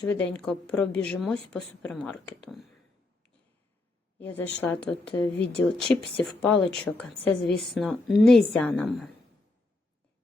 швиденько пробіжимось по супермаркету. Я зайшла тут в відділ чіпсів, паличок. Це, звісно, нельзя нам.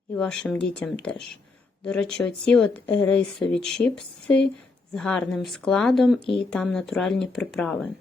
І вашим дітям теж. До речі, оці от рисові чіпси з гарним складом і там натуральні приправи.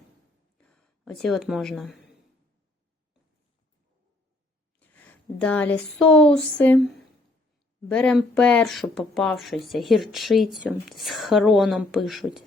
Оці от можна. Далі соуси. Беремо першу попавшуюся гірчицю, з хроном пишуть.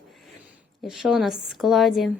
І що у нас в складі?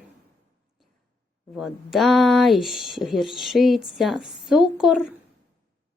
Вода, гірчиця, цукор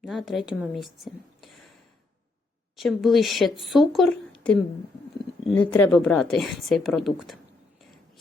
на третьому місці. Чим ближче цукор, тим не треба брати цей продукт.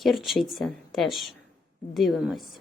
Гірчиця теж дивимось.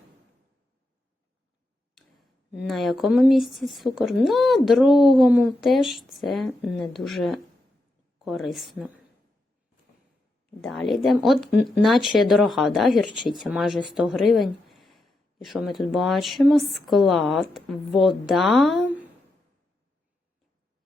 На якому місці цукор? На другому теж це не дуже корисно. Далі йдемо. От, наче дорога, да, гірчиця, майже 100 гривень. І що ми тут бачимо? Склад, вода,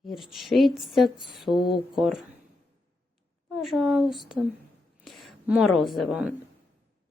гірчиця, цукор. Пожалуйста. Морозиво.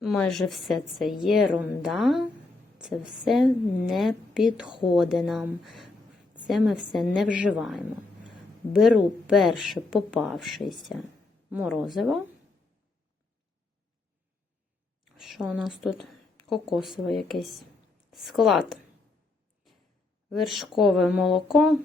Майже все це єрунда. Це все не підходить нам. Це ми все не вживаємо. Беру перше попавшеся морозиво. Що у нас тут? Кокосове якесь. Склад. Вершкове молоко,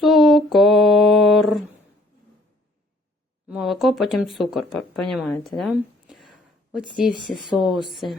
цукор. Молоко, потім цукор, понімаєте, да? Оці всі соуси.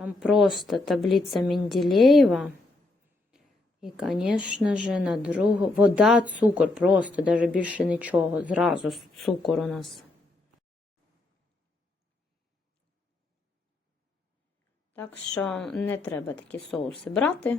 Там просто таблиця Менделеєва. І, звісно ж, на другу. Вода, цукор, просто, навіть більше нічого. Зразу цукор у нас. Так що не треба такі соуси брати.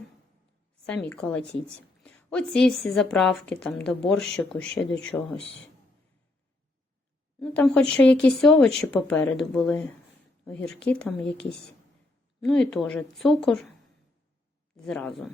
Самі колотіть. Оці всі заправки там до борщику, ще до чогось. Ну, там хоч ще якісь овочі попереду були. Огірки там якісь. Ну і теж цукор зразу.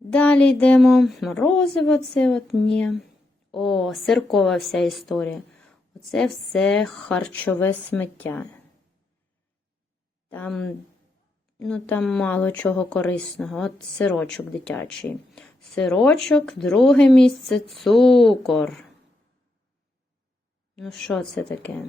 Далі йдемо. Морозиво це от ні. О, сиркова вся історія. Оце все харчове сміття. Там, ну, там мало чого корисного. От сирочок дитячий. Сирочок, друге місце цукор. Ну, що це таке?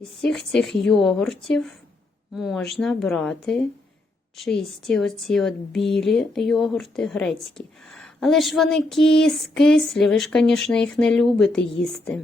Із всіх цих йогуртів можна брати чисті, оці от білі йогурти грецькі. Але ж вони кис, кислі, ви ж, звісно, їх не любите їсти.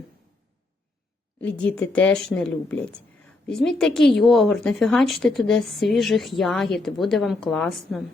І діти теж не люблять. Візьміть такий йогурт, нафігачте туди свіжих ягід, і буде вам класно.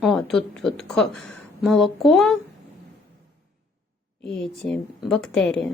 О, тут от, молоко і ці бактерії.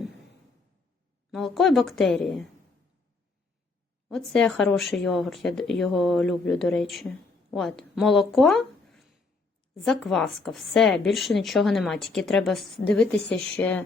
Молоко і бактерії. Оце хороший йогурт, я його люблю, до речі. От, молоко, закваска, все, більше нічого нема. Тільки треба дивитися ще,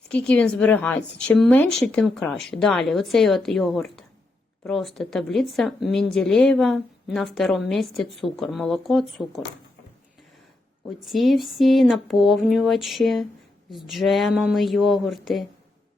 скільки він зберігається. Чим менше, тим краще. Далі, оцей от йогурт. Просто таблиця Менделєєва на втором місці цукор. Молоко, цукор. Оці всі наповнювачі з джемами йогурти.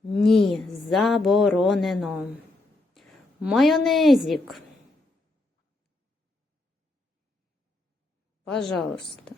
Ні, заборонено. Майонезик. Пожалуйста.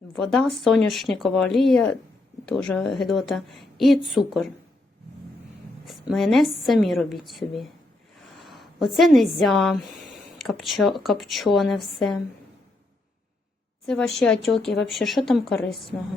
Вода, соняшникова олія, дуже гидота, і цукор. Майонез самі робіть собі. Оце нельзя, копчене все. Це ваші отеки, взагалі, що там корисного?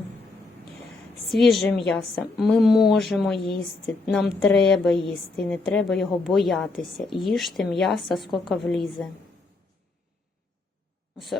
Свіже м'ясо ми можемо їсти, нам треба їсти, не треба його боятися. Їжте м'ясо, скільки влізе.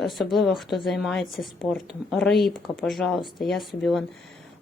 Особливо, хто займається спортом. Рибка, пожалуйста. Я собі вон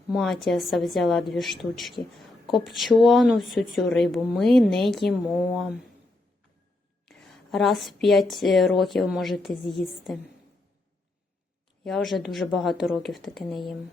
матіаса взяла дві штучки. Копчену всю цю рибу ми не їмо. Раз в 5 років можете з'їсти. Я вже дуже багато років таки не їм.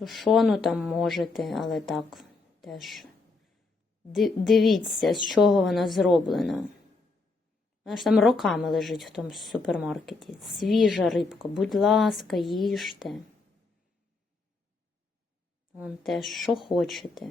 Сушону там можете, але так теж. Дивіться, з чого вона зроблена. Вона ж там роками лежить в тому супермаркеті. Свіжа рибка, будь ласка, їжте. Вон теж, що хочете.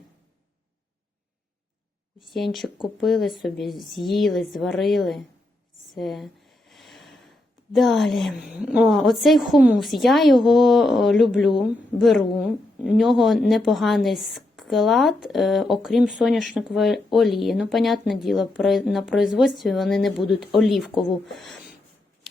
Сінчик купили собі, з'їли, зварили. Все. Далі. О, оцей хумус. Я його люблю, беру. У нього непоганий склад, е, окрім соняшникової олії. Ну, понятне діло, на производстві вони не будуть олівкову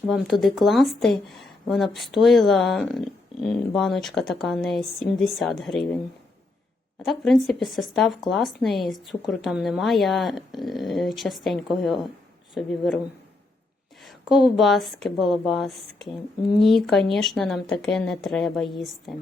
вам туди класти. Вона б стоїла баночка така не 70 гривень. А так, в принципі, состав класний, цукру там немає, я е, частенько його собі беру. Ковбаски, балабаски. Ні, звісно, нам таке не треба їсти.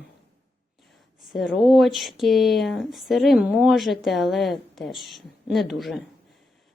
Сирочки, сири можете, але теж не дуже.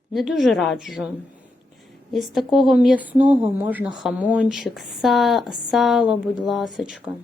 Не дуже раджу. Із такого м'ясного можна хамончик, са, сало, будь ласочка.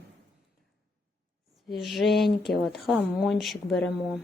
Свіженьке, от хамончик беремо.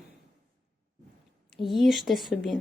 Їжте собі,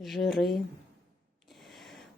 жири,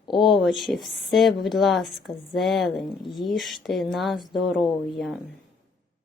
овочі, все, будь ласка, зелень, їжте на здоров'я.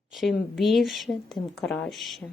Чим більше, тим краще.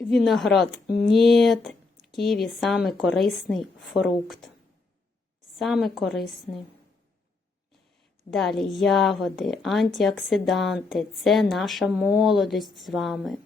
Виноград нет. Ківі самий корисний фрукт. Саме корисний. Далі ягоди, антиоксиданти це наша молодость з вами.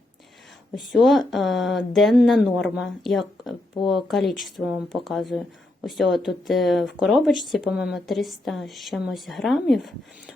Ось е, денна норма, як по кількості вам показую. Ось тут е, в коробочці, по-моєму, 300 чимось грамів.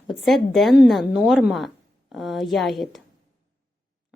Оце денна норма е, ягід.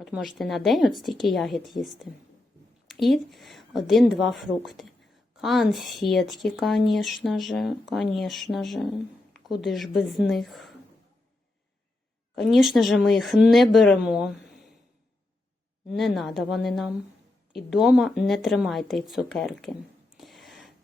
От можете на день от стільки ягід їсти. І один-два фрукти. Конфетки, конечно же, конечно же. Куди ж без них? Звісно ж, ми їх не беремо. Не надо вони нам. І дома не тримайте цукерки.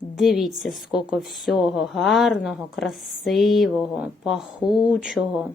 Дивіться, скільки всього гарного, красивого, пахучого.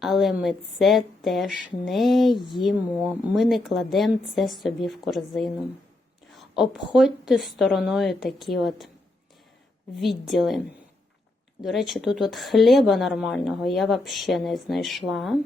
Але ми це теж не їмо. Ми не кладемо це собі в корзину. Обходьте стороною такі от відділи. До речі, тут от хліба нормального я взагалі не знайшла.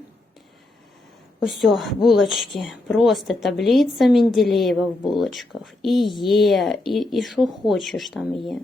Ось о, булочки. Просто таблиця Менделєєва в булочках. І є, і, і що хочеш там є.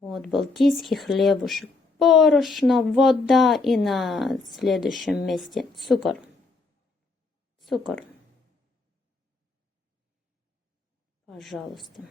От, балтійський хлібушек, порошно, вода і на следующем місці цукор. Цукор. Пожалуйста.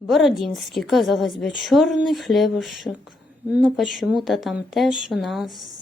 Бородинский, казалось бы, черный хлебушек. Но почему-то там теж у нас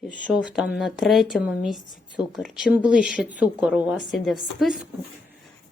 пішов там на третьому місці цукор. Чим ближче цукор у вас іде в списку,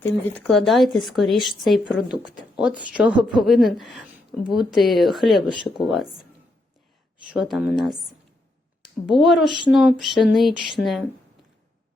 тим відкладайте скоріш цей продукт. От з чого повинен бути хлібушек у вас. Що там у нас? Борошно, пшеничне,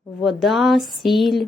вода, сіль.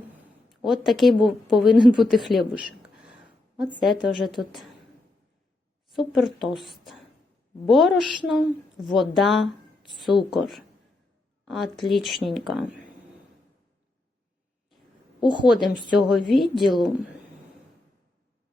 От такий повинен бути хлібушек. Оце теж тут супер тост. Борошно, вода, цукор. Отлічненько. Уходимо з цього відділу.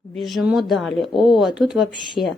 Біжимо далі. О, а тут взагалі.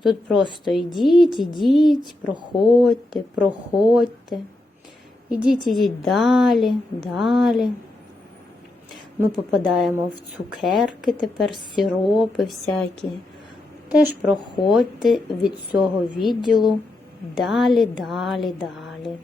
Тут просто йдіть, ідіть, проходьте, проходьте. Ідіть, ідіть далі, далі. Ми попадаємо в цукерки тепер, сиропи всякі. Теж проходьте від цього відділу далі, далі, далі.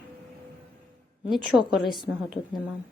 Нічого корисного тут нема.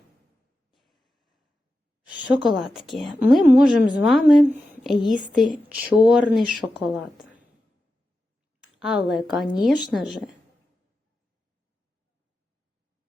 Шоколадки. Ми можемо з вами їсти чорний шоколад. Але, звісно же,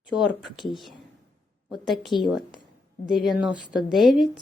терпкий. Отакий от 99%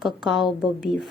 какао-бобів.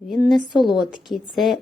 Він не солодкий, це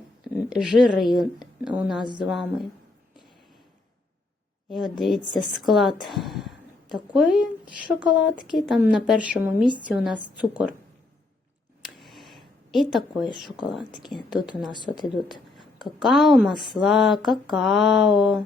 жири у нас з вами. І от дивіться, склад такої шоколадки. Там на першому місці у нас цукор. І такої шоколадки. Тут у нас от ідуть какао, масла, какао,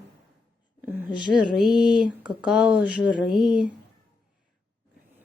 жири, какао, жири.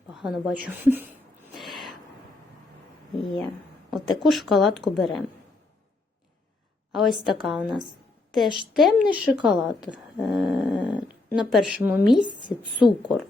Погано бачу. Є. От таку шоколадку беремо. А ось така у нас теж темний шоколад. Е, На першому місці цукор.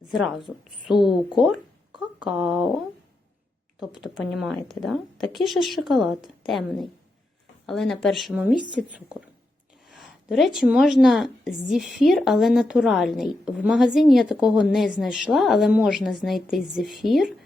Зразу цукор, какао. Тобто, понімаєте, да? такий же шоколад, темний. Але на першому місці цукор. До речі, можна зефір, але натуральний. В магазині я такого не знайшла, але можна знайти зефір,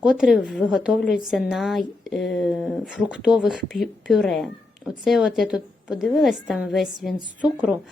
котрий виготовлюється на е, фруктових пюре. Оце от я тут подивилась, там весь він з цукру,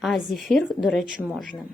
а зефір, до речі, можна.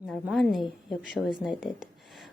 Нормальний, якщо ви знайдете.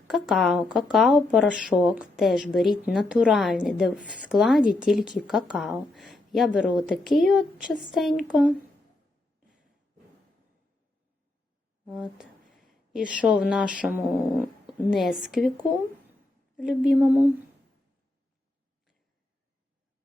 Какао, какао-порошок теж беріть натуральний, де в складі тільки какао. Я беру отакий от частенько. От. І що в нашому Несквіку любимому.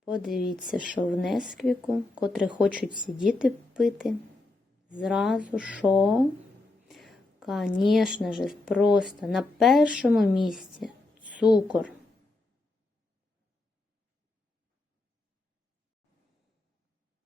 Подивіться, що в Несквіку, котрі хочуть сидіти пити. Зразу що? Конечно же, просто на першому місці цукор.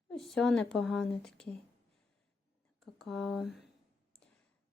Все непоганий такий какао.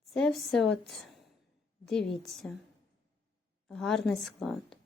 Це все от, дивіться, гарний склад.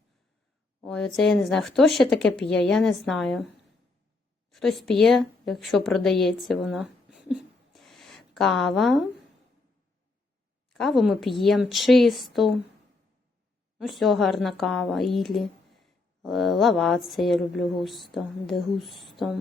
Ой, оце я не знаю, хто ще таке п'є, я не знаю. Хтось п'є, якщо продається вона. Кава. Каву ми п'ємо чисту. Ну, все, гарна кава, ілі. Лаватися я люблю густо, де густо.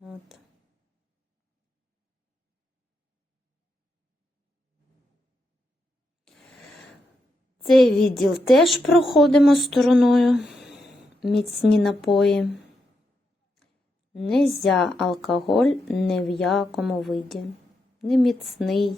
От. Цей відділ теж проходимо стороною. Міцні напої. Нельзя алкоголь ні в якому виді. Не міцний,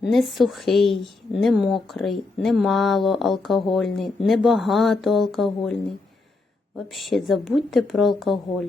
не сухий, не мокрий, не мало алкогольний, не багато алкогольний. Взагалі, забудьте про алкоголь.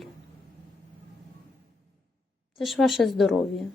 Це ж ваше здоров'я,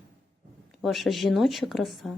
ваша жіноча краса.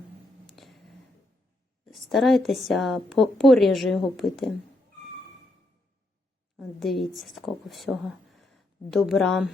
Старайтеся по- поріже його пити. От дивіться, скільки всього добра.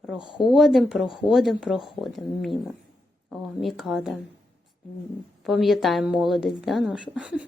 Проходимо, проходимо, проходимо мімо. О, Мікада. Пам'ятаємо молодець, да, нашу?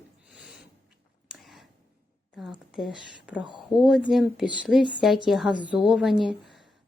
Так, теж проходимо, пішли всякі газовані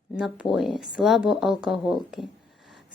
напої, слабоалкоголки.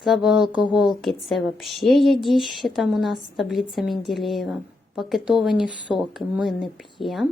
Слабоалкоголки це взагалі єдіще, там у нас таблиця Менделєєва. Пакетовані соки ми не п'ємо,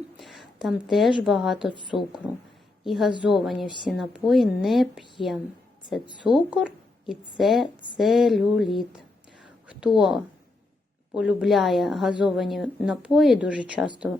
там теж багато цукру. І газовані всі напої не п'ємо. Це цукор і це целюліт. Хто полюбляє газовані напої дуже часто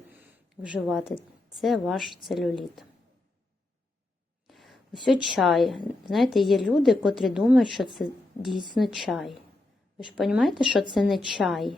вживати, це ваш целюліт. Ось чай. Знаєте, є люди, котрі думають, що це дійсно чай. Ви ж розумієте, що це не чай?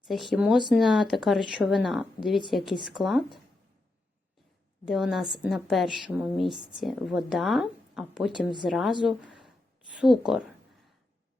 Це хімозна така речовина. Дивіться, який склад, де у нас на першому місці вода, а потім зразу цукор.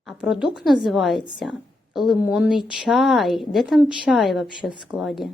А продукт називається лимонний чай. Де там чай взагалі в складі?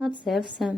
Оце все.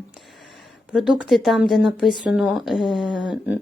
Продукти там, де написано е,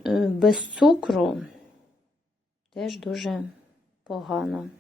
е, без цукру, теж дуже погано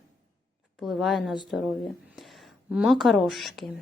впливає на здоров'я. Макарошки.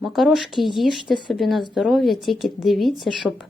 Макарошки їжте собі на здоров'я, тільки дивіться, щоб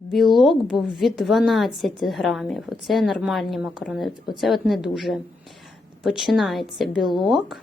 білок був від 12 грамів. Оце нормальні макарони. Оце от не дуже. Починається білок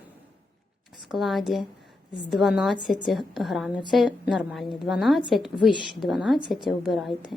в складі з 12 грамів. Це нормальні 12, вищі 12 обирайте.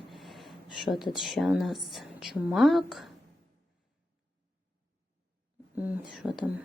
Що тут ще у нас? Чумак. Що там?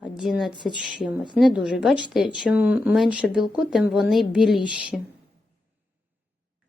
11 чимось. Не дуже. Бачите, чим менше білку, тим вони біліші.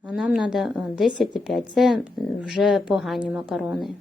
А нам треба 10,5. Це вже погані макарони.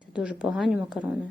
Це дуже погані макарони.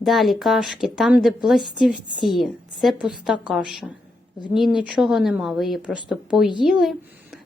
Далі кашки, там, де пластівці, це пуста каша. В ній нічого нема. Ви її просто поїли,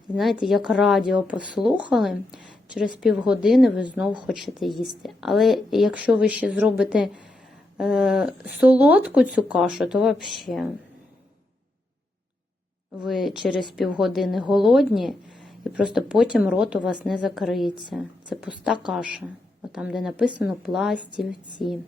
знаєте, як радіо послухали, через півгодини ви знову хочете їсти. Але якщо ви ще зробите е, солодку цю кашу, то взагалі. Ви через півгодини голодні, і просто потім рот у вас не закриється. Це пуста каша. Отам, де написано пластівці.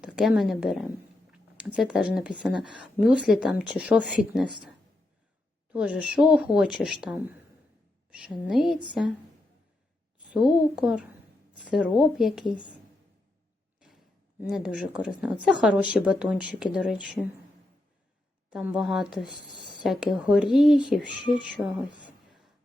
Таке ми не беремо. Це теж написано мюслі там чи що фітнес. Тоже, що хочеш там. Пшениця, цукор, сироп якийсь. Не дуже корисно. Оце хороші батончики, до речі. Там багато всяких горіхів, ще чогось.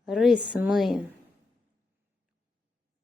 Рис ми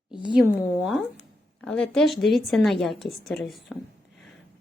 їмо, але теж дивіться на якість рису.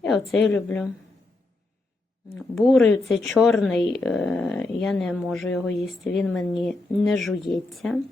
Я оце люблю. Бурий, це чорний, е, я не можу його їсти, він мені не жується.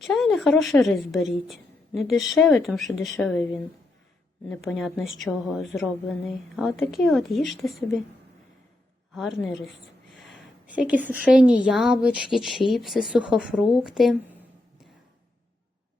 Звичайно, хороший рис беріть. Не дешевий, тому що дешевий він непонятно з чого зроблений. А отакий от їжте собі. Гарний рис. Всякі сушені яблучки, чіпси, сухофрукти.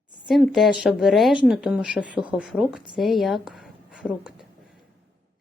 З цим теж обережно, тому що сухофрукт це як фрукт.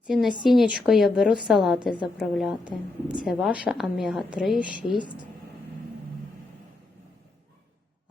Ці насіннячко я беру салати заправляти. Це ваша омега-3, 6.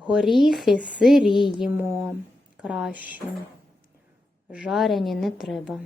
Горіхи сирі їмо краще. Жарені не треба.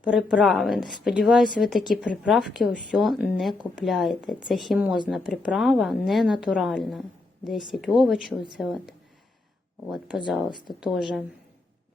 Приправи. Сподіваюсь, ви такі приправки усе не купляєте. Це хімозна приправа, не натуральна. 10 овочів. Це от, от, пожалуйста, теж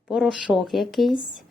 порошок якийсь.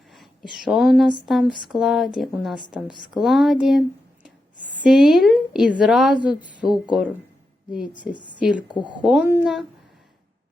І що у нас там в складі? У нас там в складі сіль і зразу цукор. Дивіться, сіль кухонна,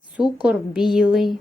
цукор білий.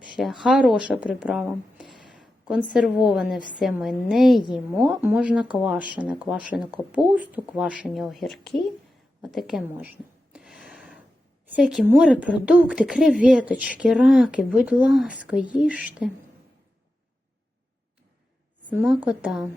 Ще хороша приправа. Консервоване все ми не їмо. Можна квашене, квашену капусту, квашені огірки. Отаке можна. Всякі морепродукти, креветочки, раки, будь ласка, їжте. Смакота.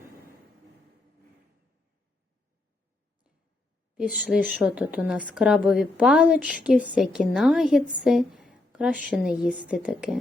Пішли, що тут у нас? Крабові палички, всякі нагідси. Краще не їсти таке.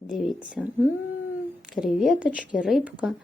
Дивіться, -м, креветочки, рибка.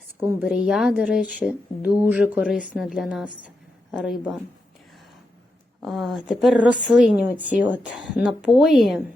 Скумбрія, до речі, дуже корисна для нас риба. А, тепер рослинні оці от напої.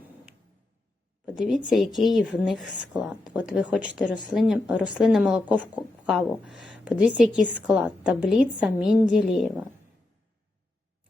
Подивіться, який в них склад. От ви хочете рослинне, рослинне молоко в каву. Подивіться, який склад. Таблиця Мінділєва.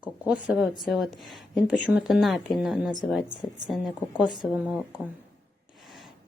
Кокосове, оце от. Він почому-то напій називається. Це не кокосове молоко.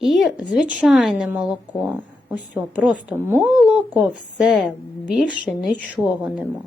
І звичайне молоко. Ось, просто молоко, все, більше нічого нема.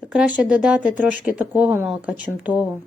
То краще додати трошки такого молока, чим того.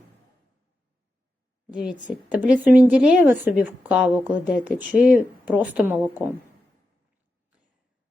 Дивіться, таблицю Менділеєва собі в каву кладете, чи просто молоко.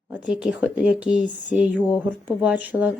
От який, якийсь йогурт побачила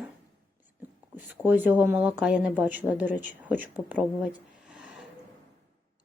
з козього молока, я не бачила, до речі, хочу попробувати.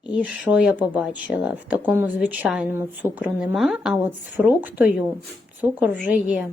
І що я побачила? В такому звичайному цукру нема, а от з фруктою цукор вже є.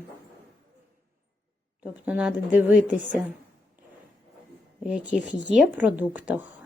Тобто треба дивитися, в яких є продуктах.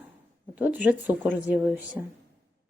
Тут вже цукор з'явився.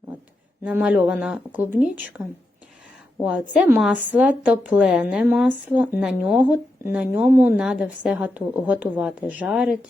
От. Намальована клубничка. О, це масло, топлене масло. На нього, на ньому треба все готувати, жарити.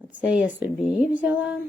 Оце я собі і взяла.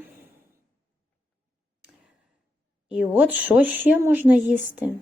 І от що ще можна їсти?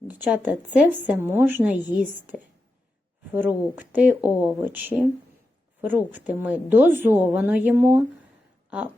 Дівчата, це все можна їсти. Фрукти, овочі. Фрукти ми дозовано їмо,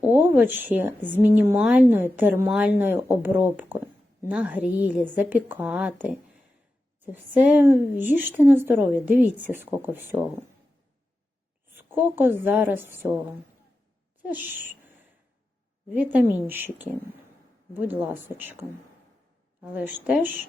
овочі з мінімальною термальною обробкою. На грілі, запікати. Це все їжте на здоров'я. Дивіться, скільки всього. Скільки зараз всього. Це ж вітамінчики будь ласочка. Але ж теж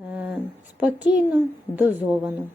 е, спокійно, дозовано.